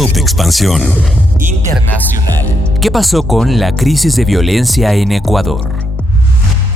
Top Expansión Internacional. ¿Qué pasó con la crisis de violencia en Ecuador?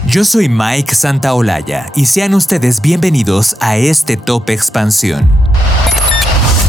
Yo soy Mike Santaolalla y sean ustedes bienvenidos a este Top Expansión.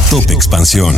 Top Expansión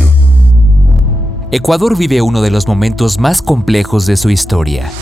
Ecuador vive uno de los momentos más complejos de su historia.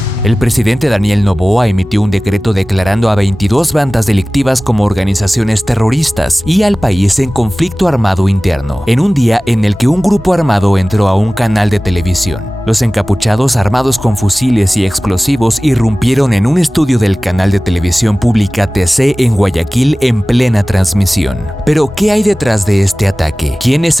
El presidente Daniel Noboa emitió un decreto declarando a 22 bandas delictivas como organizaciones terroristas y al país en conflicto armado interno, en un día en el que un grupo armado entró a un canal de televisión. Los encapuchados armados con fusiles y explosivos irrumpieron en un estudio del canal de televisión pública TC en Guayaquil en plena transmisión. Pero, ¿qué hay detrás de este ataque? ¿Quién es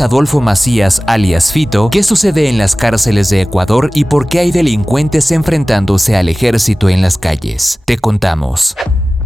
Adolfo Macías alias Fito? ¿Qué sucede en las cárceles de Ecuador y por qué hay delincuentes enfrentándose al ejército en las calles? Te contamos.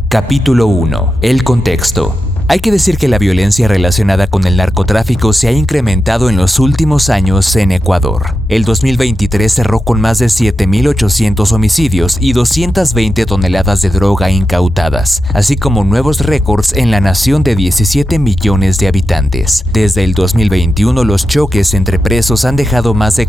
Capítulo 1. El contexto. Hay que decir que la violencia relacionada con el narcotráfico se ha incrementado en los últimos años en Ecuador. El 2023 cerró con más de 7.800 homicidios y 220 toneladas de droga incautadas, así como nuevos récords en la nación de 17 millones de habitantes. Desde el 2021 los choques entre presos han dejado más de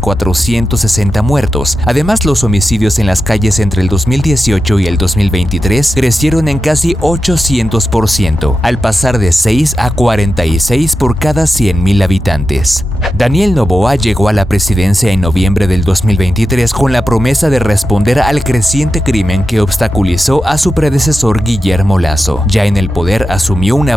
460 muertos. Además los homicidios en las calles entre el 2018 y el 2023 crecieron en casi 800%, al pasar de 6 a 46 por cada 100.000 habitantes. Daniel Noboa llegó a la presidencia en noviembre del 2023 con la promesa de responder al creciente crimen que obstaculizó a su predecesor Guillermo Lazo. Ya en el poder asumió una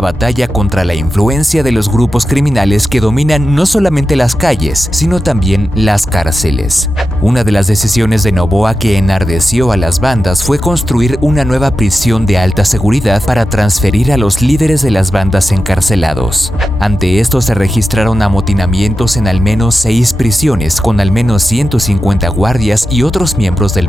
batalla contra la influencia de los grupos criminales que dominan no solamente las calles, sino también las cárceles. Una de las decisiones de Novoa que enardeció a las bandas fue construir una nueva prisión de alta seguridad para transferir a los líderes de las bandas encarcelados. Ante esto se registraron amotinamientos en al menos seis prisiones con al menos 150 guardias y otros miembros del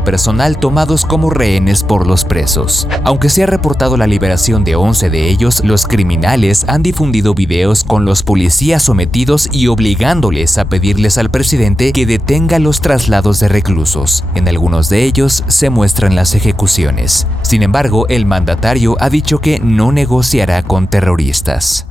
personal tomados como rehenes por los presos. Aunque se ha reportado la liberación de 11 de ellos, los criminales han difundido videos con los policías sometidos y obligándoles a pedirles al presidente que detenga los traslados de reclusos. En algunos de ellos se muestran las ejecuciones. Sin embargo, el mandatario ha dicho que no negociará con terroristas.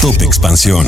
Top Expansión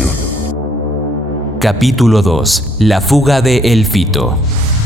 Capítulo 2. La fuga de El Fito.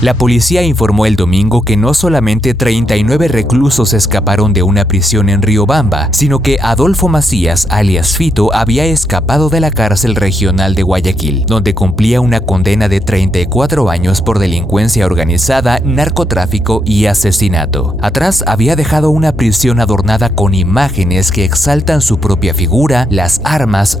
La policía informó el domingo que no solamente 39 reclusos escaparon de una prisión en Riobamba, sino que Adolfo Macías, alias Fito, había escapado de la cárcel regional de Guayaquil, donde cumplía una condena de 34 años por delincuencia organizada, narcotráfico y asesinato. Atrás había dejado una prisión adornada con imágenes que exaltan su propia figura, las armas,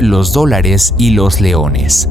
los dólares y los leones.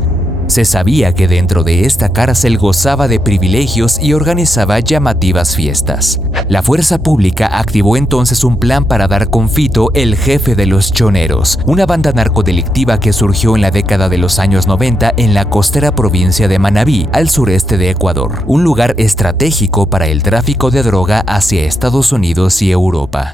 Se sabía que dentro de esta cárcel gozaba de privilegios y organizaba llamativas fiestas. La fuerza pública activó entonces un plan para dar con Fito, el jefe de los choneros, una banda narcodelictiva que surgió en la década de los años 90 en la costera provincia de Manabí, al sureste de Ecuador, un lugar estratégico para el tráfico de droga hacia Estados Unidos y Europa.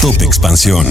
Top Expansión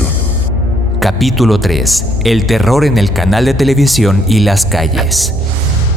Capítulo 3. El terror en el canal de televisión y las calles.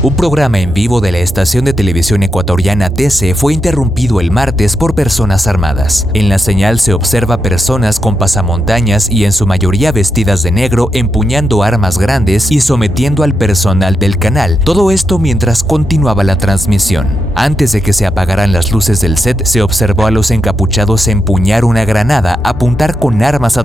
Un programa en vivo de la estación de televisión ecuatoriana TC fue interrumpido el martes por personas armadas. En la señal se observa personas con pasamontañas y en su mayoría vestidas de negro empuñando armas grandes y sometiendo al personal del canal. Todo esto mientras continuaba la transmisión. Antes de que se apagaran las luces del set, se observó a los encapuchados empuñar una granada, apuntar con armas a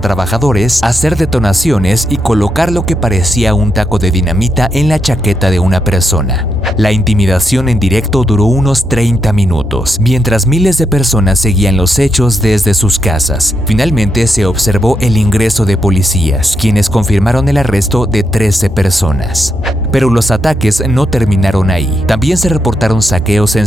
trabajadores, hacer detonaciones y colocar lo que parecía un taco de dinamita en la chaqueta de una persona. La intimidación en directo duró unos 30 minutos, mientras miles de personas seguían los hechos desde sus casas. Finalmente se observó el ingreso de policías, quienes confirmaron el arresto de 13 personas. Pero los ataques no terminaron ahí. También se reportaron saqueos en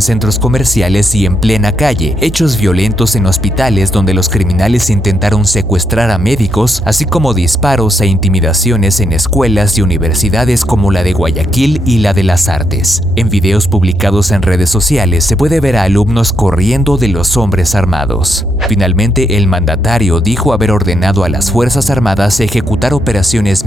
centros comerciales y en plena calle, hechos violentos en hospitales donde los criminales intentaron secuestrar a médicos, así como disparos e intimidaciones en escuelas y universidades como la de Guayaquil y la de las Artes. En videos publicados en redes sociales se puede ver a alumnos corriendo de los hombres armados. Finalmente, el mandatario dijo haber ordenado a las Fuerzas Armadas ejecutar operaciones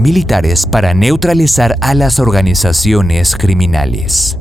militares para neutralizar a las organizaciones criminales.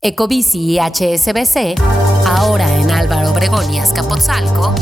Ecobici y HSBC, ahora en Álvaro Obregón y Azcapotzalco,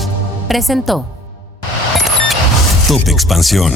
presentó Top Expansión.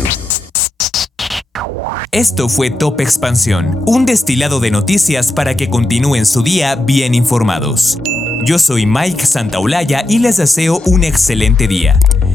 Esto fue Top Expansión, un destilado de noticias para que continúen su día bien informados. Yo soy Mike Santaolalla y les deseo un excelente día.